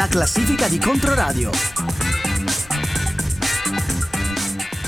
la classifica di Controradio.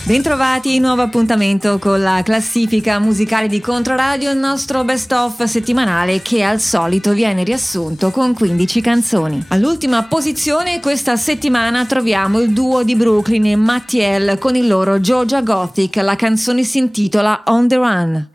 Bentrovati, nuovo appuntamento con la classifica musicale di Controradio, il nostro best of settimanale che al solito viene riassunto con 15 canzoni. All'ultima posizione questa settimana troviamo il duo di Brooklyn e Mattiel con il loro Georgia Gothic, la canzone si intitola On the Run.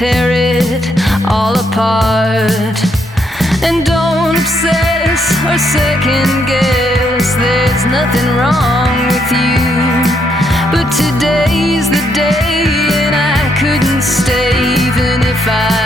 Tear it all apart. And don't obsess or second guess. There's nothing wrong with you. But today's the day, and I couldn't stay even if I.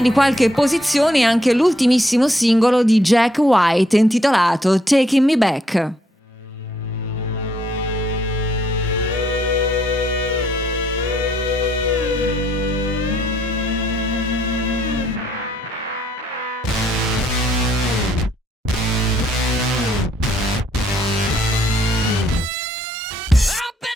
di qualche posizione anche l'ultimissimo singolo di Jack White intitolato Taking Me Back.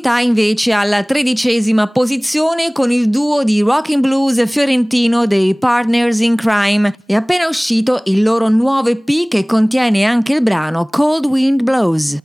Novità invece alla tredicesima posizione con il duo di rock and blues fiorentino dei Partners in Crime. È appena uscito il loro nuovo EP che contiene anche il brano Cold Wind Blows.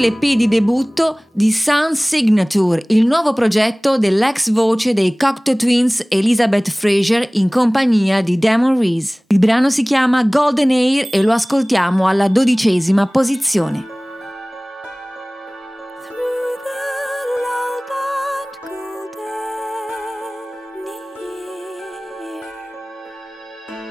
l'EP di debutto di Sun Signature, il nuovo progetto dell'ex voce dei Cocteau Twins Elizabeth Fraser in compagnia di Damon Reese. Il brano si chiama Golden Air e lo ascoltiamo alla dodicesima posizione.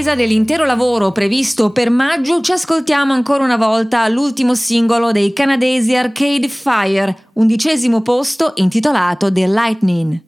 Attesa dell'intero lavoro previsto per maggio, ci ascoltiamo ancora una volta l'ultimo singolo dei canadesi Arcade Fire, undicesimo posto intitolato The Lightning.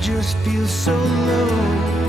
just feel so low.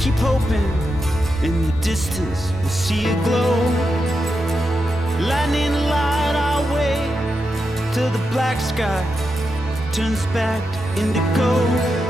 Keep hoping in the distance we'll see a glow. Lightning light our way till the black sky turns back to indigo.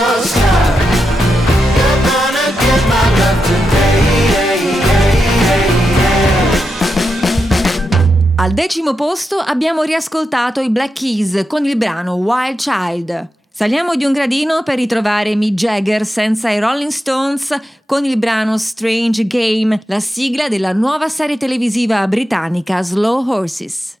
Posto abbiamo riascoltato i Black Keys con il brano Wild Child. Saliamo di un gradino per ritrovare Mick Jagger senza i Rolling Stones con il brano Strange Game, la sigla della nuova serie televisiva britannica Slow Horses.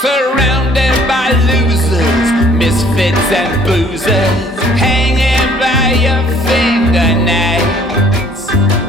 Surrounded by losers, misfits and boozers, hanging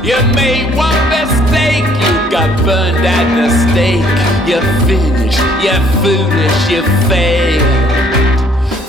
You made one mistake, you got burned at the stake. You're finished, you're foolish, you failed.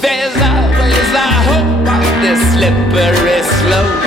There's always a hope on this slippery slope.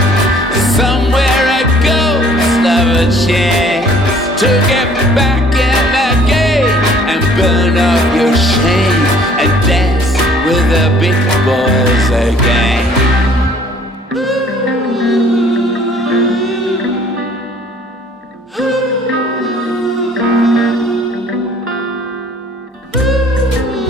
Somewhere a ghost of a chance to get back in the game and burn up your shame and dance with the big boys again.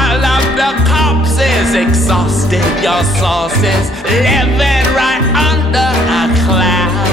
Pile up the cops forces exhausted, your sources living right under a cloud.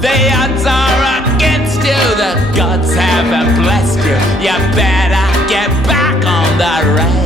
The odds are against you, the gods haven't blessed you. You better get back on the rails.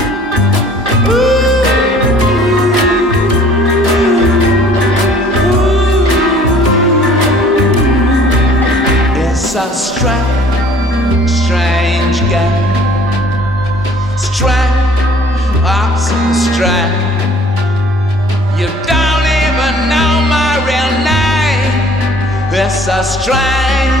It's a strange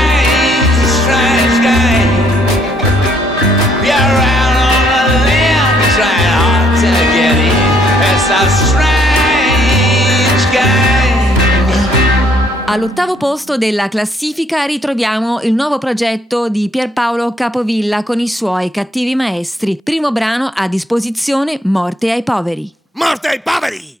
All'ottavo posto della classifica ritroviamo il nuovo progetto di Pierpaolo Capovilla con i suoi cattivi maestri. Primo brano a disposizione Morte ai poveri. Morte ai poveri!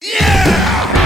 Dovevi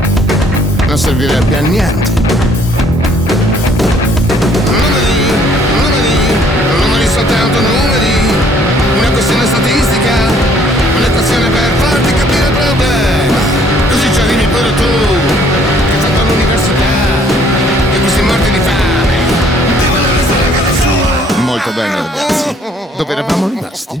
bene ragazzi, dove eravamo rimasti?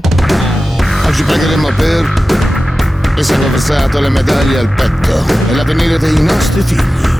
Oggi pregheremo per il sangue versato, le medaglie al petto e l'avvenire dei nostri figli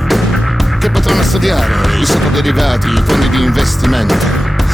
che potranno studiare i sottoderivati, i fondi di investimento,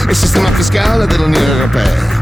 il sistema fiscale dell'Unione Europea.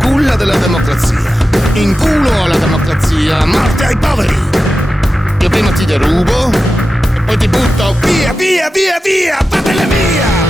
Culla della democrazia. In culo alla democrazia. Morte ai poveri. Io prima ti derubo e poi ti butto via, via, via, via. Fatele via.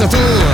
as a fool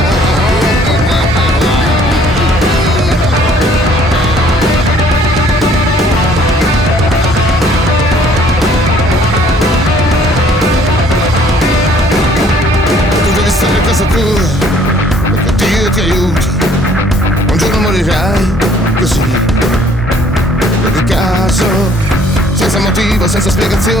Brasil,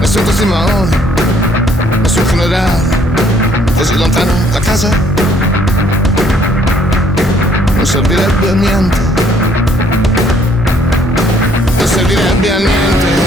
é em Santo Simão, no é seu funeral, foge lontano da casa. Não servirebbe a niente, não servirebbe a niente.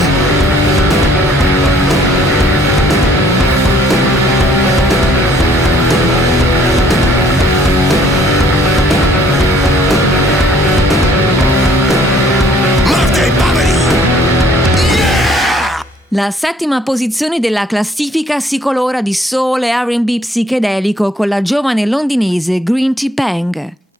La settima posizione della classifica si colora di soul e R&B psichedelico con la giovane londinese Green Tea Pang.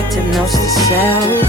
Self.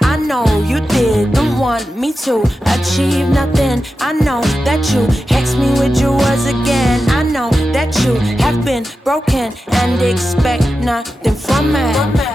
I know you didn't want me to achieve nothing. I know that you hex me with your words again. I know that you have been broken and expect nothing from me.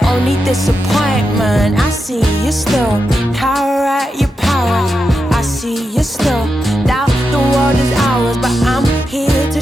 Only disappointment. I see you still cower at your power. I see you still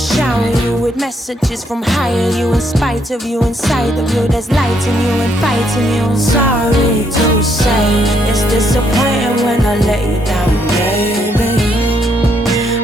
shower you with messages from higher. You, in spite of you, inside of you, there's light in you and fight in you. Sorry to say, it's disappointing when I let you down, baby.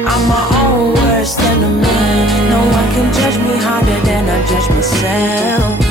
I'm my own worst enemy. No one can judge me harder than I judge myself.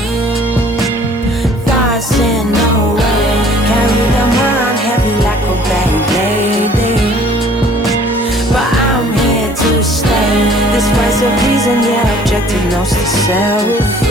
Yeah, objective knows the self.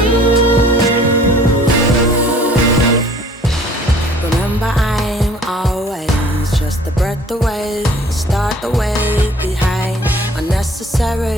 Remember, I'm always just a breath away. Start the way behind unnecessary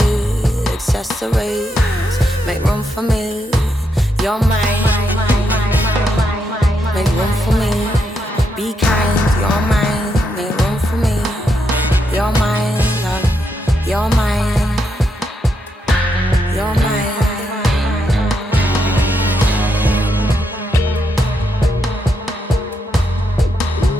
accessories. Make room for me. You're mine.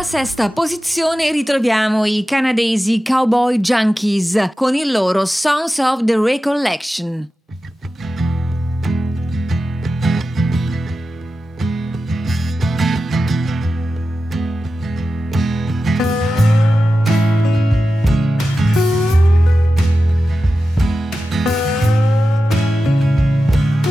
Alla sesta posizione ritroviamo i canadesi Cowboy Junkies con il loro Songs of the Recollection.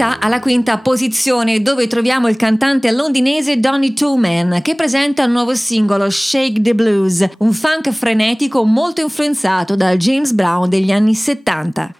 Novità alla quinta posizione dove troviamo il cantante londinese Donny Tooman che presenta il nuovo singolo Shake the Blues, un funk frenetico molto influenzato dal James Brown degli anni 70.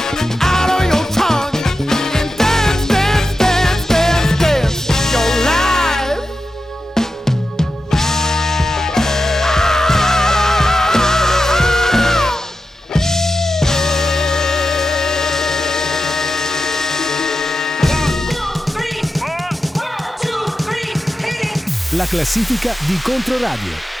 Classifica di Controradio.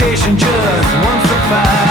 vacation just once a five.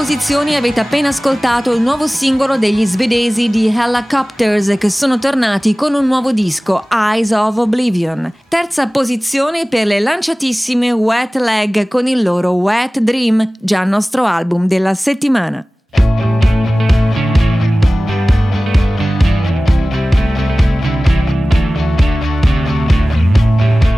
Posizioni avete appena ascoltato il nuovo singolo degli svedesi di Helicopters che sono tornati con un nuovo disco, Eyes of Oblivion. Terza posizione per le lanciatissime Wet Leg con il loro Wet Dream, già nostro album della settimana.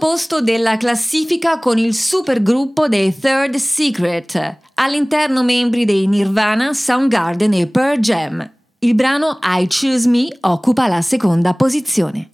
Posto della classifica con il supergruppo dei Third Secret, all'interno membri dei Nirvana, Soundgarden e Pearl Jam. Il brano I Choose Me occupa la seconda posizione.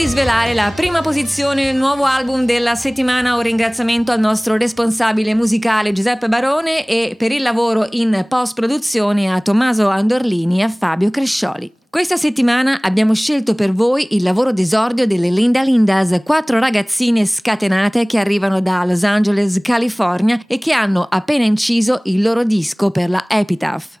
Svelare la prima posizione del nuovo album della settimana, un ringraziamento al nostro responsabile musicale Giuseppe Barone e per il lavoro in post-produzione a Tommaso Andorlini e a Fabio Crescioli. Questa settimana abbiamo scelto per voi il lavoro d'esordio delle Linda Lindas, quattro ragazzine scatenate che arrivano da Los Angeles, California e che hanno appena inciso il loro disco per la Epitaph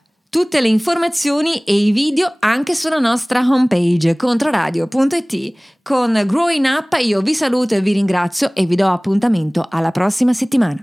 tutte le informazioni e i video anche sulla nostra homepage controradio.it. Con Growing Up io vi saluto e vi ringrazio e vi do appuntamento alla prossima settimana.